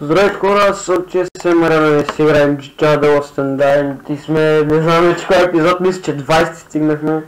Здравейте хора, аз съм ЧСМ Рена и си играем Lost and Dying. И сме, не знам вече кой епизод, мисля, че 20 стигнахме.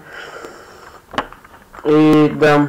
И да,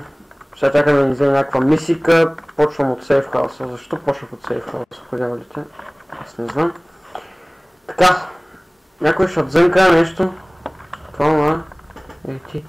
сега чакам да ни вземе някаква мисика. Почвам от Safe House. Защо почвах от Safe House, ходявалите? Аз не знам. Така, някой ще отзънка нещо. Това ма. Ей ти.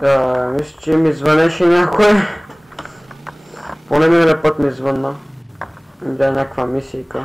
Да, мисля, че ми звънеше някой. Поне миналия път ми звънна. Да някаква мисийка.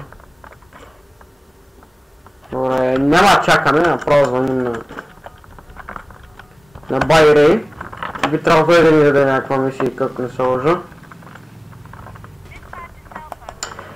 Добре, няма чакаме, направо звъним на... На Байрей. Би трябвало да ни даде някаква мисийка, ако не се лъжа.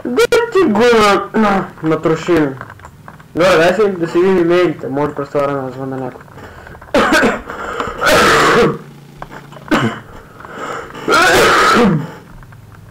Да ти го на... на... натрошим. Добре, дай си да си видим имейлите. Може през това време да звънна някой.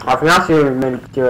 А в нас имаме имейлите ти,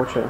бе. Поче.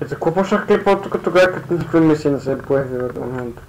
За какво почнах клипа тук тогава, като никой ми се не се появи в момента?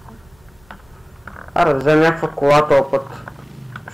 Аре, да вземем някаква кола този път.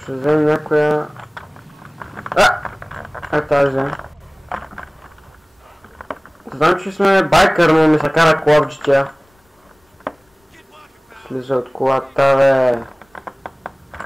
Ще вземем някоя... А! Е тази. Знам, че сме байкър, но ми се кара кола в GTA. Слиза от колата, бе.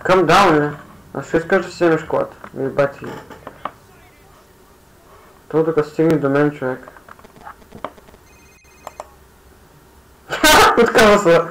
Come down, ли? Аз ще искаш да си вземеш колата. Или бати. Кто только сильный домен человек? Тут колоссо.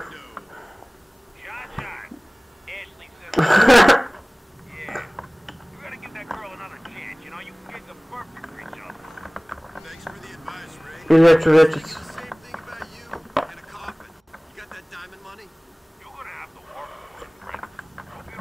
Привет, чувачец.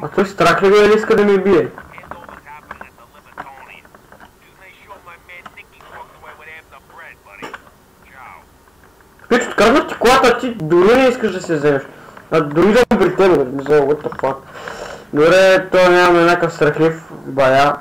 А то есть трак ли говорили с кодами бей? Ти дори не искаш да се вземеш. А дори да е при теб, бе, не знам, what the fuck. Добре, то нямаме някакъв страхлив бая.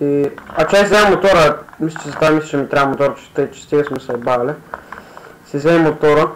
И... А чай взема мотора, мисля, че за това мисля, че ми трябва мотор, че, те, че сме се бавили. Си вземе мотора.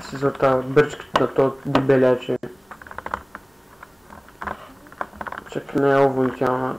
Си за тази на този дебеляче. Чак не е овунтяна.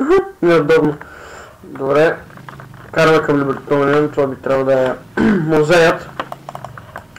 Неудобно. Добре. Караме към Либертониан. Това би трябвало да е музеят.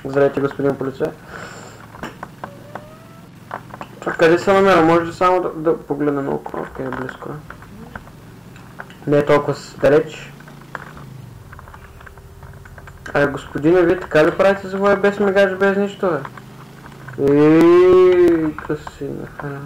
Здравейте, господин полицай. Това къде се намира? Може ли само да, да погледна на около? Къде е близко? Не е толкова далеч. Ай, господине, вие така ли правите завоя без мегаж, без нищо, бе? Нахрана.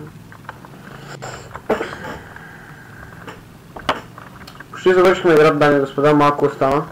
Почти завършихме играта, дами и господа, малко остана.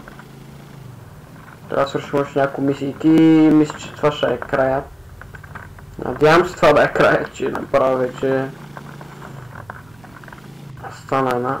Трябва да свършим още няколко мисии. Ти мисля, че това ще е края. Надявам се това да е края, че направо вече стана една.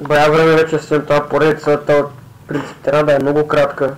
Бая време вече след това поредица, това принцип трябва да е много кратка.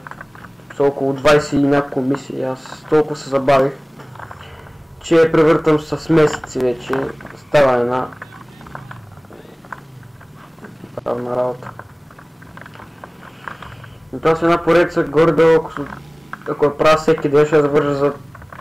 С около 20 и няколко мисии. Аз толкова се забавих, че превъртам с месеци вече. Става една правна работа. И това с една поредица горе-долу, ако, ако я правя всеки ден, ще я завържа за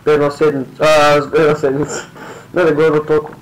една седмица. А, за една седмица. Не да горе до толкова.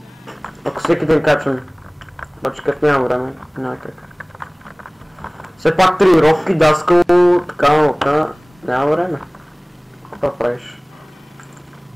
Ако всеки ден качвам. Обаче като нямам време, няма как. Все пак тренировки, даскало, така, така, няма време. Какво правиш?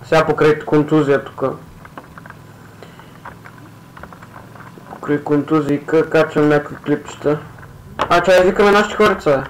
Сега покрай контузия тук. Покрай контузии къ- качвам някакви клипчета. А, чай, викаме нашите хорица.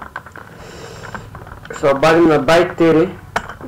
Ще се обадим на Байтери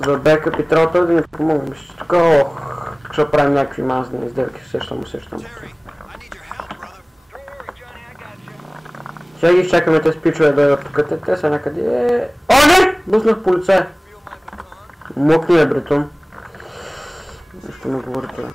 за бекъп и трябва да ни помогне. Че тук, ох, ще правим някакви мазни изделки, сещам, усещам. You. Сега ги изчакаме тези пичове да дойдат тук. Те, те са някъде... О, не! Буснах полицай. Мокни е, бретон. Нещо ми говори това.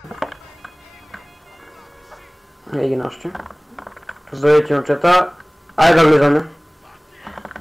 Ги нашите. Здравейте, момчета. Айде да влизаме.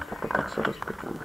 Тук как се разпитваме.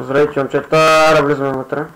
Здравейте, момчета. Да влизаме вътре.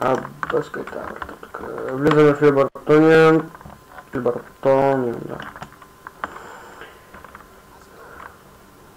А, бъскай тази врата тук. Влизаме в Либертониан. Либертониан, да.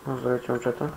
Здравейте, момчета.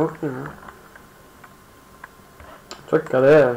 Махни, бе. Чакай, къде е?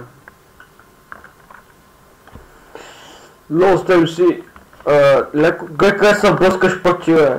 Lost MC. А, леко... Гай къде се блъскаш пък ти, бе?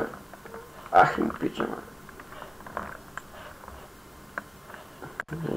Ах, им пича, бе.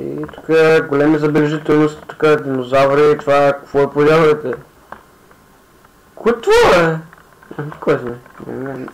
И тук е големи забележителности, тук е динозаври, това какво е подявате? Кой е това, бе? Кой не.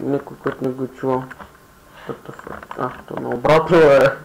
Някой, който не го е чувал. What the fuck? А, то наобратно е.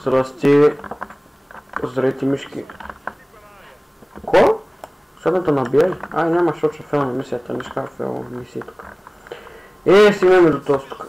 Здрасти. Здравейте, мишки. Ко? Сега да набия ли? Ай, няма, защото ще филма мисията, не ще кажа филма мисия тук. Е, стигнем до този тук.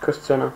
Къс сцена.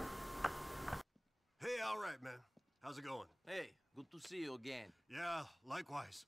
Hey, all right, man. How's it going? Hey, good to see you again. Yeah, likewise.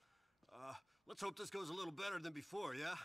Uh, let's hope this goes a little better than before, yeah?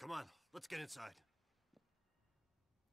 Come on, let's get inside.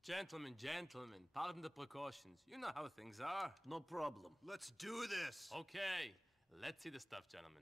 Gentlemen, gentlemen, pardon the precautions. You know how things are. No problem. Let's do this. Okay, let's see the stuff, gentlemen.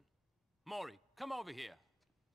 Maury, come over here.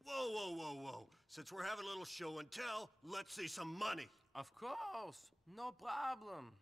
Whoa, whoa, whoa, whoa. Since we're having a little show and tell, let's see some money. Of course, no problem.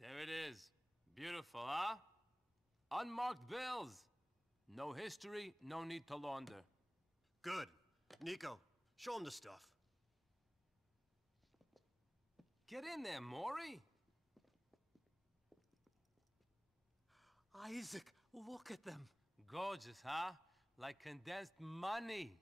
There it is. Beautiful, huh? Unmarked bills. No history, no need to launder. Good. Nico, show him the stuff. Get in there, Maury. Isaac, look at them. Gorgeous, huh? Like condensed money.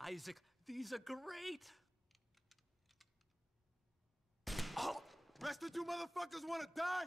Isaac, these are great. Rest of you motherfuckers wanna die?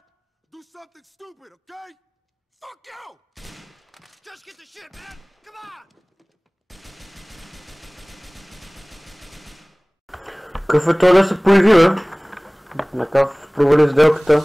Do something stupid, okay? Fuck you! Just get the shit, man! Come on! Какъв е то да се появи, бе? Накав провали сделката.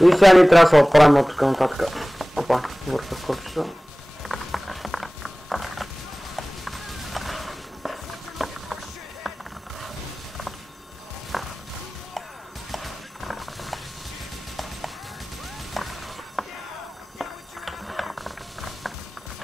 И сега ни трябва да се оправим от тук нататък. Опа, върха скочица.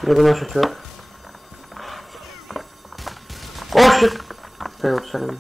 Где го нашия човек? Отстрани.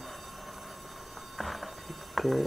Окей.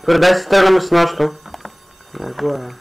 Добре, дай се стреляме с нашото. Не го е.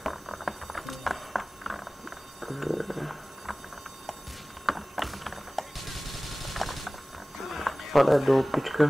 Падай долу, пичка.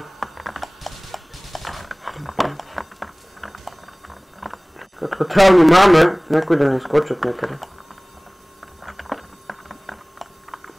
Като трябва внимаваме, някой да не изкочи от някъде.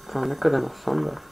Това някъде насам, бе. Е?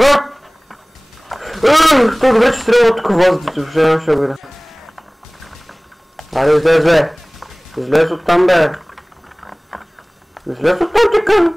А! А! То добре, че стрелва тук въздух, въобще да го видя. Айде, излез, бе. Излез от там, бе. Излез от там, кажа.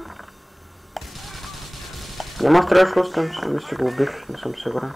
Няма стреляш лост там, че мисля, го убих, не съм сигурен.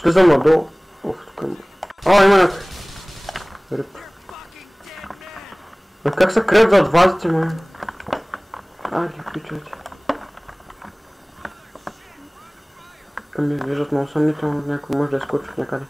Слизам надолу. Ух, тук има. О, има някой. Рип. А как се крият зад вазите, ме? А, ги пичайте. Ми виждат много съмнително, някой може да изкочи от някъде.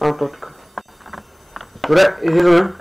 А, то тук. Добре, излизаме.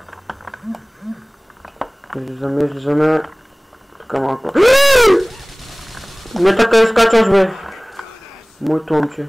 Излизаме, излизаме. Тук малко. Не така изкачваш, бе. Моето момче.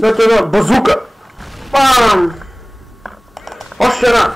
Дайте една базука! Бам! Една!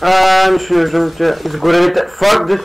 А, нищо не виждам, че изгорените. Fuck this!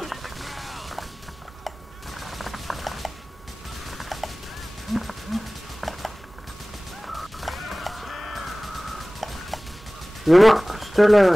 Няма, стреляй,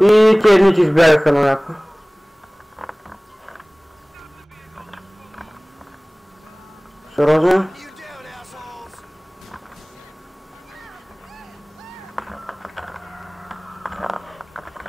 И те едните избягаха на някой. Сериозно?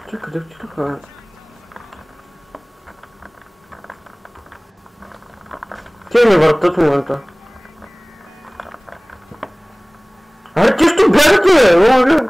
Че къде отидоха? Те не въртат в момента. Аре, те ще бягате, бе!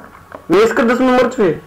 Не искат да сме мъртви.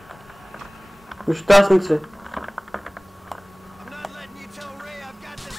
Нещастници. I'm not letting you tell Ray I've got this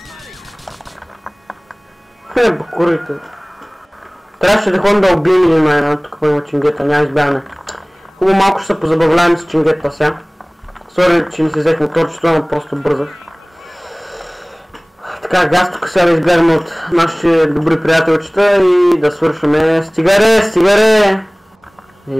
money. Е, бакурите. Трябваше да ходим да убием един на една, тук има чингета, няма избягане. Хубаво малко ще се позабавляваме с чингета сега. Сори, че не си взех моторчето, но просто бързах. Така, газ тук сега да избягаме от нашите добри приятелчета и да свършваме. Стигаре, стигаре! И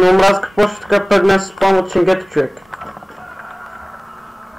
на омраз какво ще така пък днес спам от чингета човек.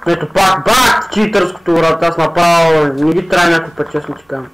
Ето пак, бак, читърското врата, аз направо не ги трябва някой път, честно ти казвам.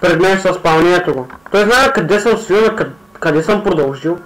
Пред мен с спалнението го. Той знае къде съм свил, къде, къде съм продължил.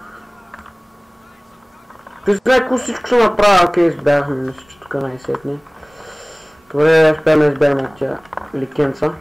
Той знае какво всичко ще направя, окей, избягахме, мисля, че тук най-сетне. Добре, успеем да избягаме от тя ликенца.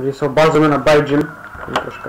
Или се обазваме на Байджим. Не точно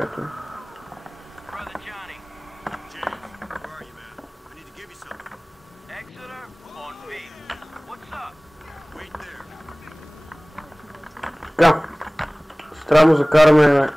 Странно закараме...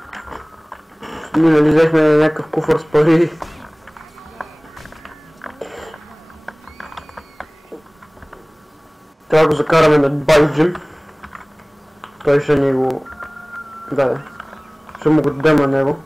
Ние нали взехме някакъв куфър с пари. Трябва да го закараме на Байджим. Той ще ни го... даде. Ще му го дадем на него.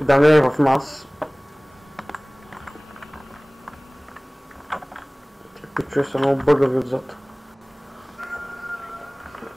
Да не е в нас. Чакай, че са много бъгави отзад.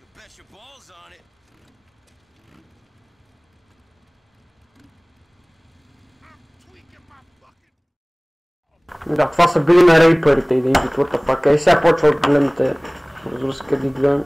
You bet your balls on it. Да, това са били на рейпърите и да индитвата пак. И сега почват големите руски да гледам.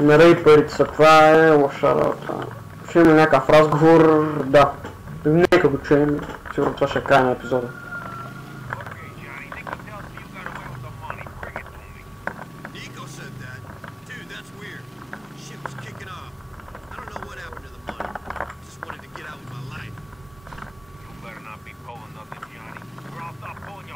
На рейпърите са, това е лоша работа. Ще има някакъв разговор, да. Нека го чуем, сигурно това ще е край на епизода.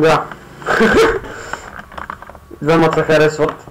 Да. Двамата се харесват.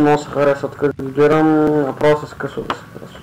Много се харесват, като ги гледам, направо се скъсва да се харесват.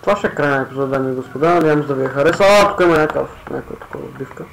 Това ще е край на епизода, дами и господа. Надявам се да ви е харесал. А, тук има някакъв, някаква такова отбивка.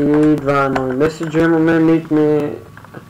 И два нови меседжа имаме. Meet me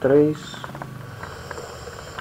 at.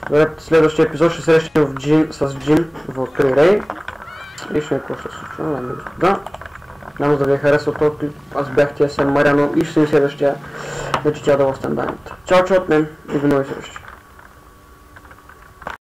Добре, следващия епизод ще срещнем с Джин в Крирей. И ще какво ще се случва, дами и господа. Се да ви е харесал този клип. Аз бях тия съм Мариано и ще се следващия на Чичада в стенданията. Чао, чао от мен и до нови срещи.